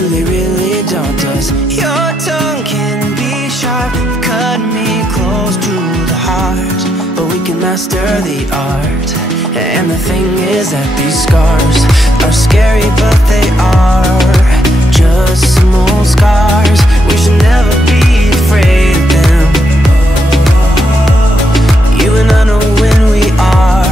do they really daunt us? Your tongue can be sharp, cut me close to the heart, but we can master the art. And the thing is that these scars are scary, but they are just small scars.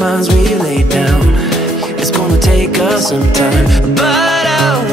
minds we lay down. It's gonna take us some time. But I